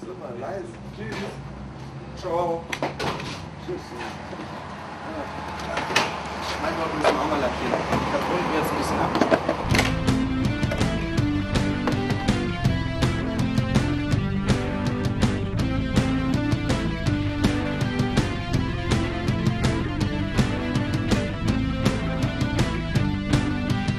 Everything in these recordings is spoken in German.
Tschüss, immer leise. Tschüss. Ciao. Tschüss. Mein Gott, müssen wir auch mal lackieren. Da wir jetzt ein bisschen ab.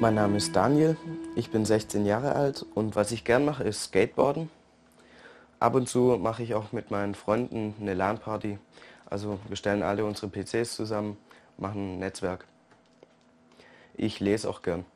Mein Name ist Daniel, ich bin 16 Jahre alt und was ich gern mache ist Skateboarden. Ab und zu mache ich auch mit meinen Freunden eine LAN-Party. Also wir stellen alle unsere PCs zusammen, machen ein Netzwerk. Ich lese auch gern.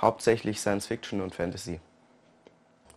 Hauptsächlich Science Fiction und Fantasy.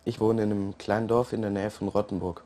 Ich wohne in einem kleinen Dorf in der Nähe von Rottenburg.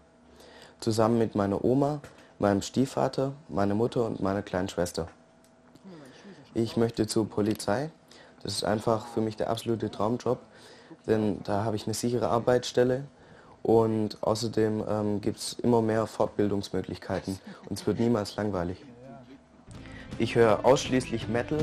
Zusammen mit meiner Oma, meinem Stiefvater, meiner Mutter und meiner kleinen Schwester. Ich möchte zur Polizei. Das ist einfach für mich der absolute Traumjob, denn da habe ich eine sichere Arbeitsstelle und außerdem ähm, gibt es immer mehr Fortbildungsmöglichkeiten und es wird niemals langweilig. Ich höre ausschließlich Metal.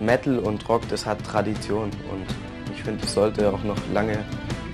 Metal und Rock, das hat Tradition und ich finde, es sollte auch noch lange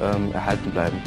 ähm, erhalten bleiben.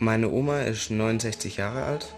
Meine Oma ist 69 Jahre alt.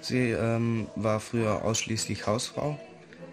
Sie ähm, war früher ausschließlich Hausfrau,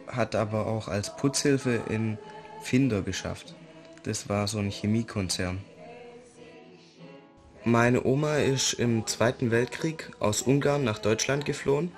hat aber auch als Putzhilfe in Finder geschafft. Das war so ein Chemiekonzern. Meine Oma ist im Zweiten Weltkrieg aus Ungarn nach Deutschland geflohen,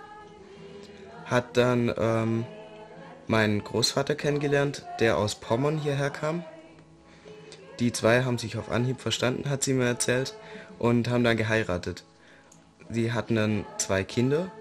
hat dann ähm, meinen Großvater kennengelernt, der aus Pommern hierher kam. Die zwei haben sich auf Anhieb verstanden, hat sie mir erzählt, und haben dann geheiratet. Sie hatten dann zwei Kinder,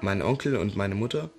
mein Onkel und meine Mutter.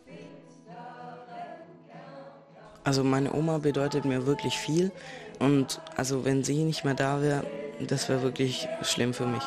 Also meine Oma bedeutet mir wirklich viel und also wenn sie nicht mehr da wäre, das wäre wirklich schlimm für mich.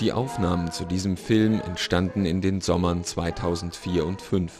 Die Aufnahmen zu diesem Film entstanden in den Sommern 2004 und 2005.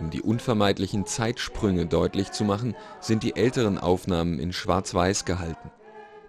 Um die unvermeidlichen Zeitsprünge deutlich zu machen, sind die älteren Aufnahmen in Schwarz-Weiß gehalten.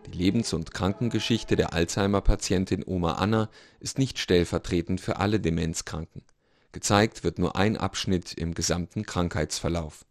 Die Lebens- und Krankengeschichte der Alzheimer-Patientin Oma Anna ist nicht stellvertretend für alle Demenzkranken. Gezeigt wird nur ein Abschnitt im gesamten Krankheitsverlauf.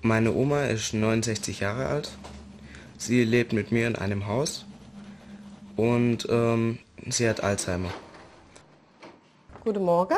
Meine Oma ist 69 Jahre alt. Sie lebt mit mir in einem Haus und ähm, sie hat Alzheimer. Guten Morgen.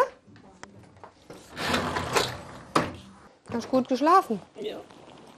Hast du gut geschlafen? Ja.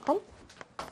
Komm.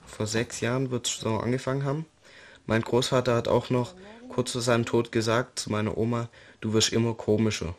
Vor sechs Jahren wird es so angefangen haben. Mein Großvater hat auch noch kurz vor seinem Tod gesagt zu meiner Oma, du wirst immer komischer.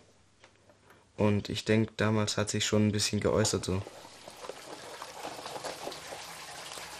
Und ich denke, damals hat sich schon ein bisschen geäußert so.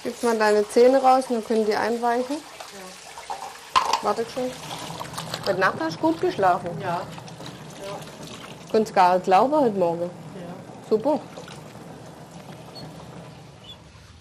Gib mal deine Zähne raus, dann können die einweichen. Warte schon. Heute Nacht hast du gut geschlafen. Ja. Konntest gar nicht glauben heute Morgen. Ja. Super.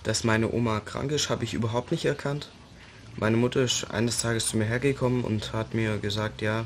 Dass meine Oma krank ist, habe ich überhaupt nicht erkannt. Meine Mutter ist eines Tages zu mir hergekommen und hat mir gesagt, ja,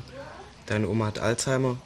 deine Oma hat Alzheimer.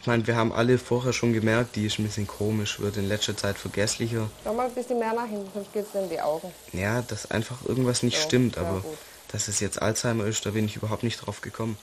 Ich meine, wir haben alle vorher schon gemerkt, die ist ein bisschen komisch, wird in letzter Zeit vergesslicher. Schau mal ein bisschen mehr nach hinten, sonst geht's in die Augen. Ja, dass einfach irgendwas nicht Ja, stimmt, aber gut. dass es jetzt Alzheimer ist, da bin ich überhaupt nicht drauf gekommen.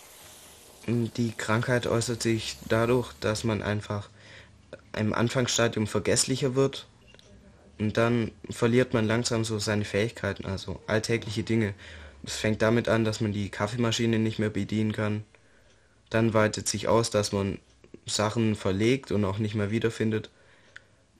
Und Die Krankheit äußert sich dadurch, dass man einfach im Anfangsstadium vergesslicher wird und dann verliert man langsam so seine Fähigkeiten, also alltägliche Dinge. Es fängt damit an, dass man die Kaffeemaschine nicht mehr bedienen kann. Dann weitet sich aus, dass man Sachen verlegt und auch nicht mehr wiederfindet.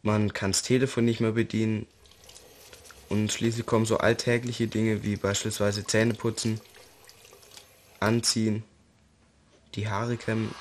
Man kann das Telefon nicht mehr bedienen. Und schließlich kommen so alltägliche Dinge wie beispielsweise Zähneputzen. anziehen, die Haare kämmen,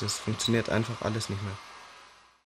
das funktioniert einfach alles nicht mehr.